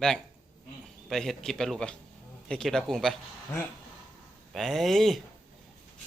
แบงค์ไปเฮ็ดคลิปไปลูกไปเฮ็ดคลิปดากุ้งไปเฮ้ยไป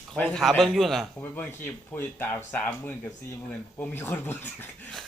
เขาถามเบิ่งอยู่น่ะผมไปเบิ่งคลิปผู้ติดตามสามหมื่นกับสี่หมื่นผมมีคนเบิ่ง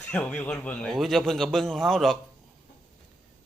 เดี๋ยวมีคนเบิ่งเลยโอ้ยเดี๋ยวเพิ่นก็เบิ่งของเฮาดอก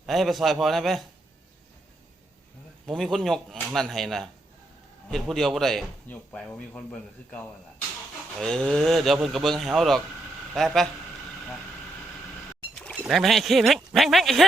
ไปไปซอยพอนะไปบ่มีคนยกนั่นให้น่ะเฮ็ดผู้เดียวบ่ได้ยกไปว่ามีคนเบิ่งก็คือเก่าหั่นล่ะเออเดี๋ยวเพิ่นก็เบิ่งให้เฮาดอกไปไปแบงค์แบงค์ไอ้เคแบงค์แบงค์แบงค์ไอ้เค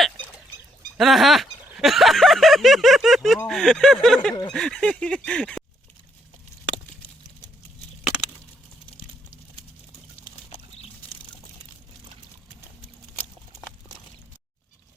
นั่นน่ะฮะ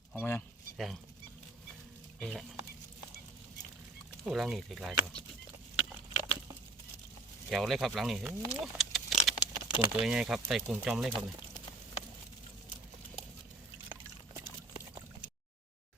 เอามายังนี่แหละโอ้หลังนี่ติดลายตัวแก้วเลยครับหลังนี่โอ้กุ้งตัวใหญ่ครับใส่กุ้งจอมเลยครับนี่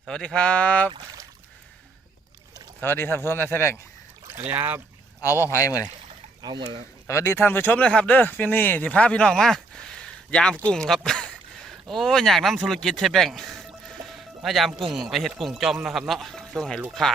สวัสดีครับ สวัสดีท่านผู้ชมนะแซ่แบงสวัสดีครับ เอาบ่หอยมือนี่เอาหมดแล้ว สวัสดีท่านผู้ชมนะครับ เด้อพี่นี่ที่พาพี่น้องมายามกุ้งครับ โอ้อยากนำธุรกิจใช่แบงมายามกุ้งไปเห็ดกุ้งจอมนะครับเนาะส่งให้ลูกค้า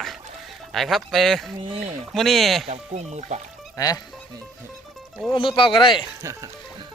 ไปครับไปนี่มื้อนี้จับกุ้งมือเปล่านะนี่โอ้มือเปล่าก็ได้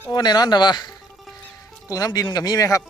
โอ้แน่นอนแต่ว่ากุ้งน้ำดินกับมีไหมครับ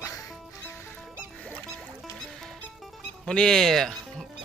มื้อนี้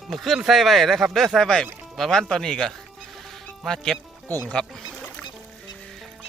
มือขึ้นใส่ไว้นะครับเด้อใส่ไว้ประมาณตอนนี้ก็มาเก็บกุ้งครับ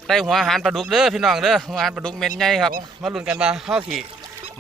ใส่หัวอาหารปลาดุกเด้อพี่น้องเด้อหัวอาหารปลาดุกเม็ดใหญ่ครับ มาลุ้นกันว่าเฮาสิ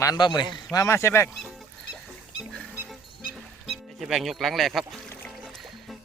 มันบ่มื้อนี้มามาเชฟแบงเชฟแบงยกหลังแรกครับ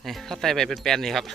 นี่เขาใส่ไปเป็นแปนนี่ครับ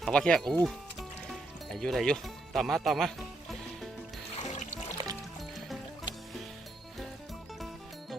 เขาว่าแค่อู้ได้ยู่ได้อยู่ต่อมาต่อมา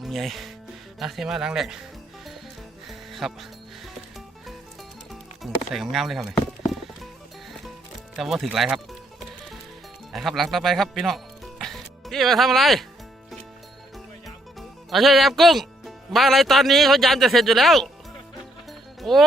มใหญ่นะที่มาหลังแรกครับใส่งามๆเลยครับเนี่ยแต่ว่าถึงไรครับนะครับหลังต่อไปครับพี่น้องพี่มาทำอะไรมาช่วยยำกุ้งมาอะไรตอนนี้เขายำจะเสร็จอยู่แล้ว โอ้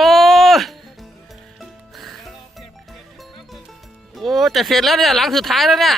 โอ้จะเสร็จแล้วเนี่ยหลังสุดท้ายแล้วเนี่ย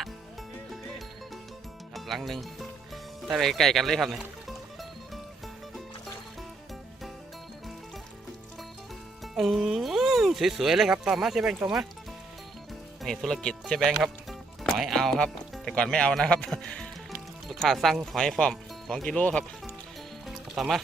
ครับหลังหนึ่งได้ไปใกล้กันเลยครับเนี่ย อืมสวยๆเลยครับต่อมาเชฟแบงต่อมานี่ธุรกิจเชฟแบงค์ครับหอยเอาครับ แต่ก่อนไม่เอานะครับ ลูกค้าสั่งหอยพร้อมสองกิโลครับต่อมา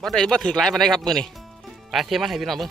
บ่ได้บ่ถือไลฟ์มาได้ครับมือนี่ไปเทมาให้พี่น้องมึง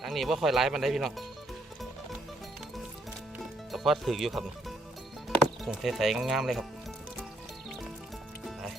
ทางนี้บ่ค่อยไลฟ์มาได้พี่น้องแต่พอถืออยู่ครับนี่คงใสๆงามๆเลยครับ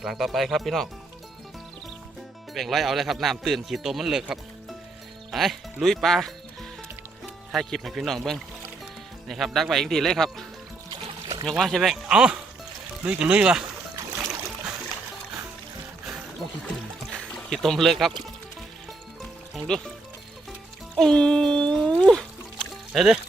หลังต่อไปครับพี่น้องแบ่งไล่เอาเลยครับน้ำตื่นขีดตัวมันเลิกครับ ไปลุยปลาถ่ายคลิปให้พี่น้องเบิ้งนี่ครับดักไว้อีกทีเลยครับ ยกมาใช่ไหมเอาลุยก็ลุยวะขี้ตุ่มขี้ตุ่มเลยครับลองดูโอ้เดี๋ยวเดี๋ยว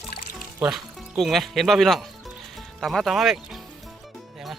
กูนะกุ้งไหมเห็นป่ะพี่น้องตามมาตามมาเบกเดี๋ยวมา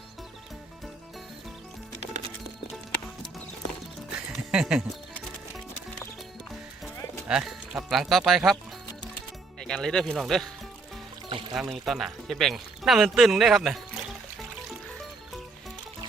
ครับหลังต่อไปครับใกล้กันเลยเด้อพี่น้องเด้อนี่ทางหนึ่งต้นหนาจะแบ่งน้ำมันตื้นได้ครับเนี่ย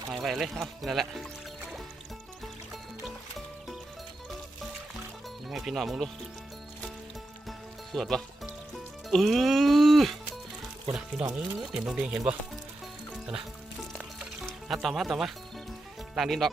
หายไปเลยเอานั่นแหละยังไงพี่น้องมึงดูสวดปะเออคุณนะพี่น้องเออเห็นตรงเดียงเห็นปะนั่นะอะต่อมาต่อมาล้างดินดอก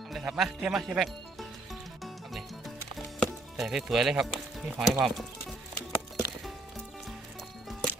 เอาเลยครับมาเทมาเทแบ่ง ใส่สวยๆเลยครับมีหอยพร้อม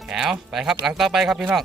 แถวไปครับหลังต่อไปครับพี่น้อง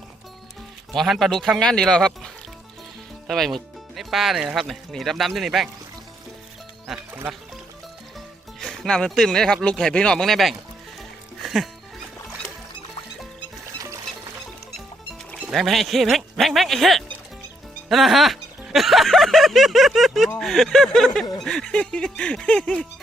หัวหันปลาดุกทำงานดีแล้วครับ ถ้าไปหมึกในป้าเนี่ยนะครับนี่นี่ดำๆที่นี่แบงค์อะเห็นปะหน้ามันตื้นเลยครับลุกให้พี่น้องบ้างในแบงค์แบงค์แบงค์ไอ้เคแบงค์แบงค์แบงค์ไอ้เคนั่นนะฮะ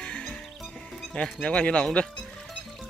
เนี่ยยังไงพี่น้องดู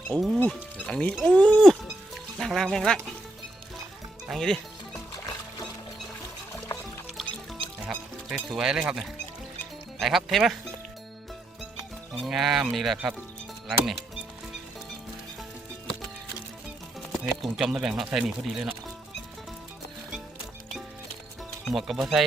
โอ้หลังนี้โอ้ล่างล่างแม่งล่างล่างอย่างนี้ดินะครับสวยๆเลยครับเนี่ยไปครับเทมางามนี่แหละครับหลังนี่เฮ็ดกุ้งจอมตะแบ่งเนาะใส่นี่พอดีเลยเนาะหมวกกับบ่ใส่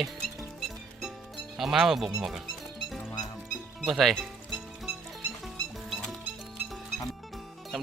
เอามามาบ่งหมวกอะเอามาครับบ่ใส่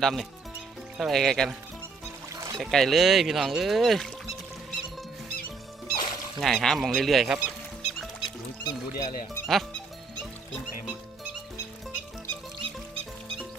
ดำๆนี่เข้าไปไกลๆกันไกลๆเลยพี่น้องเอ้ยง่ายหาหมองเรื่อยๆครับอุ๊ยกุ้งดูเดียวเลยอะฮะกุ้งเต็ม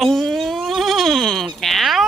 อืมแก้ว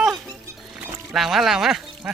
ล่างมาล่างมามา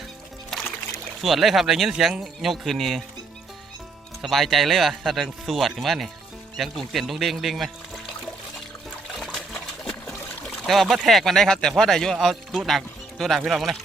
สวดเลยครับได้ยินเสียงยกขึ้นนี่สบายใจเลยว่ะถ้าดังสวดขึ้นมานี่เสียงกุ้งเต้นตุ้งเด้งเด้งไหม แต่ว่าบ่แทกมันได้ครับ แต่พอได้อยู่เอาตัวดักตัวดักพี่เรามาเลย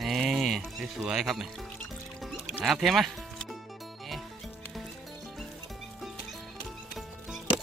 นี่สวยๆครับนี่นะครับเทมา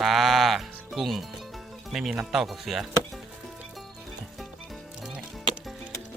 ปลากุ้งไม่มีน้ำเต้ากับเสือ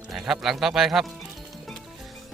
ไหนครับหลังต่อไปครับ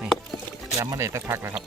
นี่ยำมะเด็ดตะพักแล้วครับ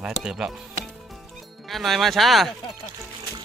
หลายเติบแล้วงานหน่อยมาช้า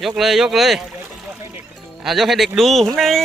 ยกเลยยกเลย อะยกให้เด็กดูนี่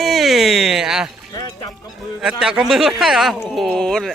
อะแม่จับกับมืออะจับกับมือไม่ได้เหรอโอ้โห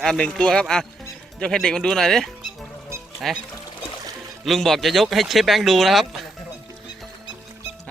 อะหนึ่งตัวครับอะยกให้เด็กมันดูหน่อยดิไหนลุงบอกจะยกให้เชฟแบงค์ดูนะครับ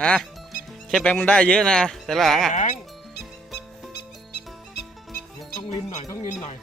อะเชฟแบงค์มันได้เยอะนะแต่ละหลังอะแบงค์เนี่ยต้องลินหน่อยต้องลินหน่อย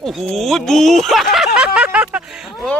โอ้โหบูโอ้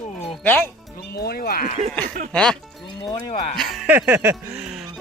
โอ้โหแบงค์ลุงโมนี่หว่าฮะลุงโมนี่หว่า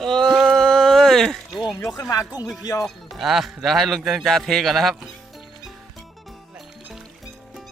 เอ้ยดูผมยกขึ้นมากุ้งเพียวอะเดี๋ยวให้ลุงจันจาเทก่อนนะครับ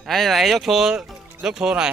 ไอ้ไหนยกโชว์ยกโชว์หน่อย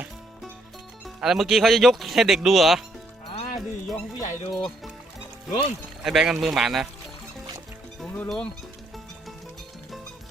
อะไรเมื่อกี้เขาจะยกให้เด็กดูเหรอๆอ่าดียกให้ผู้ใหญ่ดูๆลุงไอ้แบงค์มันมือหมานนะลุงดูลุง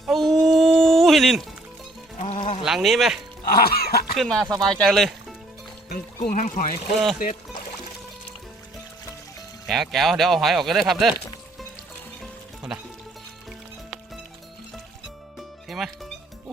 โอ้ยลินหลังนี้ไหมขึ้นมาสบายใจเลย ทั้งกุ้งทั้งหอยเออเซ็ตแก้วแก้วเดี๋ยวเอาหอยออกกันเลยครับเด้อคนน่ะเท่ไหมโอ้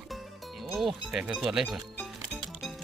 โอ้แตกสวดๆเลยเพื่อน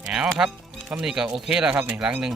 แก้วครับคำนี้ก็โอเคแล้วครับนี่หลังหนึ่ง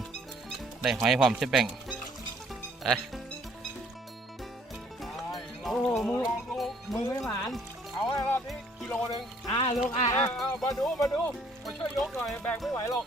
ได้หอยพร้อมเชฟแบงค์โอ้โหมือลองดูมือไม่หวานเอาไว้รอบนี้กิโลหนึ่งอ่าลุงอ่าอ่าเอามาดูมาดูมาช่วยยกหน่อยแบกไม่ไหวหรอก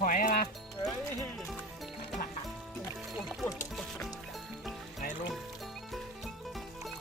หอยอะนะเฮ้ย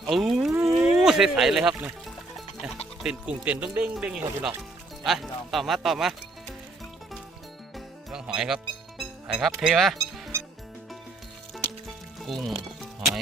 โอ้ใสๆเลยครับนี่เต้นกุ้งเต้นต้องเด้งเด้งครับพี่น้องไปต่อมาต่อมาเรื่องหอยครับไปครับเทมากุ้งหอย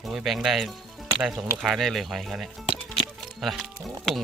โอ้ยแบงได้ได้ส่งลูกค้าได้เลยหอยครับเนี่ยนะกุ้ง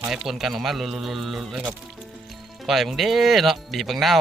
หอยปนกันออกมาลุลุๆๆเลยครับก้อยบังเด้เนาะบีบบังเน่า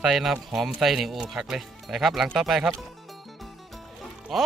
ใส่นะหอมใส่นี่โอ้คักเลยไปครับ หลังต่อไปครับโอ้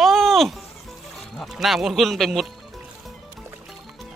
หน้าคุณคุณไปหมุด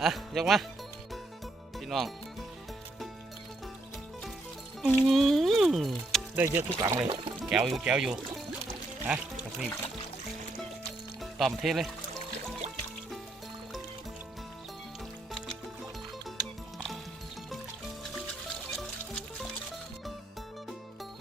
อะยกมาพี่น้องอืมได้เยอะทุกหลังเลย แก้วอยู่แก้วอยู่ฮะแบบนี้ต่อมเทเลย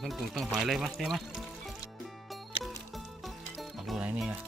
ต้องกุ้งต้องหอยเลยมะเท่มะมาดูไหนนี่อะ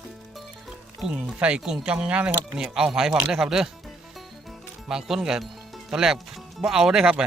กุ้งใส่กุ้งจอมงามเลยครับนี่เอาหอยพร้อมได้ครับเด้อบางคนก็ตอนแรกว่าเอาได้ครับไป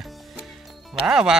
ว้าว่า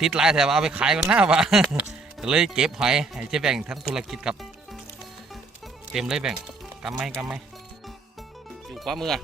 ติดหลายแถวเอาไปขายกันหน้าว่าก็เลยเก็บหอยให้เจ๊แบ่งทำธุรกิจครับเต็มเลยแบ่งกำไหมกำไหมอยู่ขวามืออ่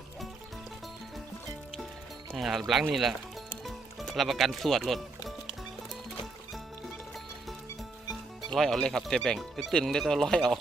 หลังนี่แหละรับประกันสวดรถร้อยเอาเลยครับเจ๊แบ่งตื่นได้ตัวร้อยเอา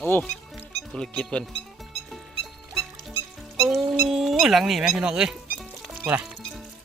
โอ้ธุรกิจเพิ่นโอ้ยหลังนี่แม่พี่น้องเอ้ยพูดนะ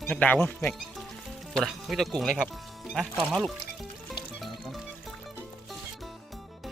ยกดาวเพุ่นแม่งพูดนะไม่จะกุ้งเลยครับอะต่อมาลูก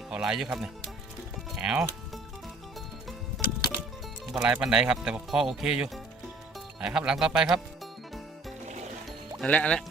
เขาหลายอยู่ครับเนี่ยแหวบลายปันไดครับ แต่ว่าพอโอเคอยู่ไหนครับหลังต่อไปครับนั่นแหละนั่นแหละ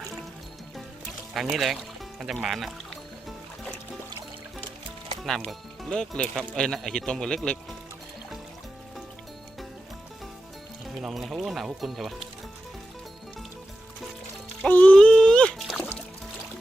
ทางนี้เลยมันจะหมานอะน้ำก็ เลิกเลยครับเอ้ยนะไอหิตต้มก็เลิกเลิกพี่น้องนะโอ้หนาวพวกคุณใช่ปะ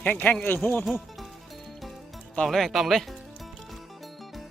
แข้งแข้งเออหูหูตอมเลยตอมเลย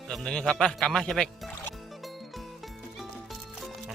เติมหนึ่งครับไปกำมาใช่ไหม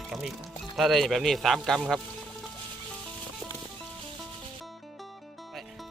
กำอีกถ้าได้แบบนี้สามกำครับ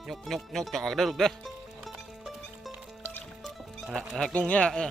ยกยกยกจอกได้ลูกเด้อ นั่นแหละนั่นแหละกุ้งเนี่ยเออ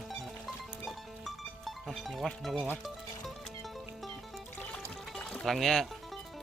เอายกวะยกมือวะครั้งเนี้ย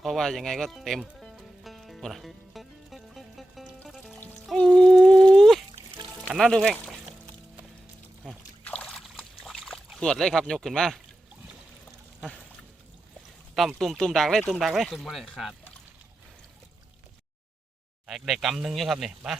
เพราะว่ายังไงก็เต็มหมดนะโอ้ยหันหน้าดูแม่งอะสวดเลยครับยกขึ้นมาอะต้อมตุ่มตุ่มดักเลยตุ่มดักเลยต้นบ่ได้ขาดได้กำหนึ่งอยู่ครับนี่มา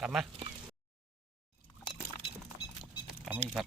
กำมา กำมาอีกครับ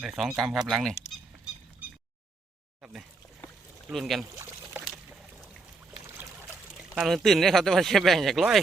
ได้สองกำครับหลังนี่ครับนี่รุ่นกันน่าตื่นตื่นเนี่ยครับ แต่ว่าเชฟแบงอยากร้อย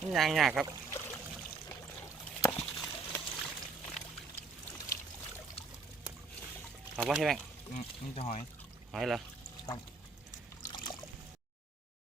มันยางยากครับเอาว่าเชฟแบงอืมนี่จะหอย หอยเหรอครับ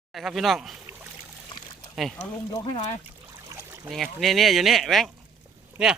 ใช่ครับพี่น้องเอาลุงยกให้หน่อยนี่ไงนี่นี่อยู่นี่แบงค์แต่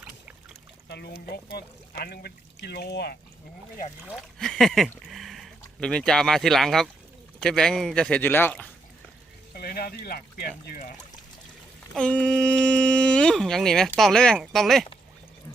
ลุงยกก็อันหนึงเป็นกิโลอะลุงไม่อยากยกลุงนินจามาทีหลังครับเชฟแบงค์จะเสร็จอยู่แล้วก็เลยหน้าที่หลักเปลี่ยนเหยื่ออืมยังหนีไหมต้อมเลยแบงค์ต้อมเลย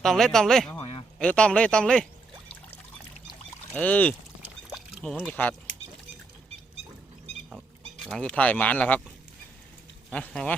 ต้อมเลยต้อมเลย แล้วหอยอะเออต้อมเลยต้อมเลย เออหมูมันจะขาดครับหลังสุดท้ายหมานแล้วครับฮะเห็นไหม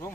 ลุง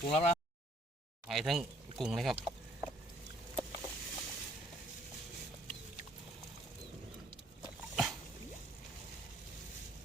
ปรุงแล้วนะหอยทั้งกุ้งเลยครับ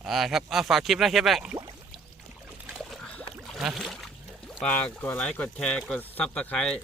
อ่าครับอ่าฝากคลิปนะคลิปแบงฝากกดไลค์กดแชร์กดซับสไครต์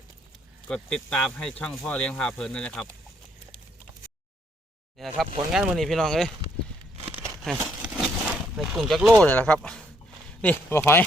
กดติดตามให้ช่องพ่อเลี้ยงพาเพลินด้วยนะครับนี่นะครับผลงานวันนี้พี่น้องเอ้ยในกลุ่มจักรโลเนี่ยแหละครับ นี่บอกหอย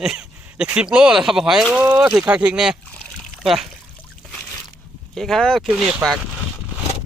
นี่ จากสิบโลเลยครับบอกหอยโอ้ถึงคักถึงเนี่ยไปโอเคครับคลิปนี้ฝาก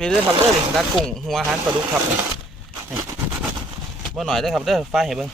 มีเรื่องครับเด้อดักกุ้งหัวหันปลาดุกครับนี่นี่บ่หน่อยได้ครับเด้อไฟเห้เบิ่ง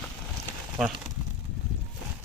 มา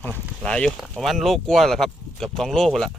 มาหลายอยู่ประมาณโลกลัวแหละครับเกือบสองโลคนละ